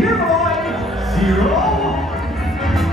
Here zero.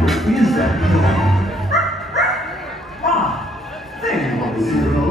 Where is that dog? ah, there you zero.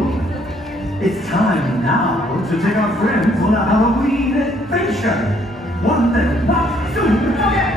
It's time now to take our friends on a Halloween adventure. One that not soon forget.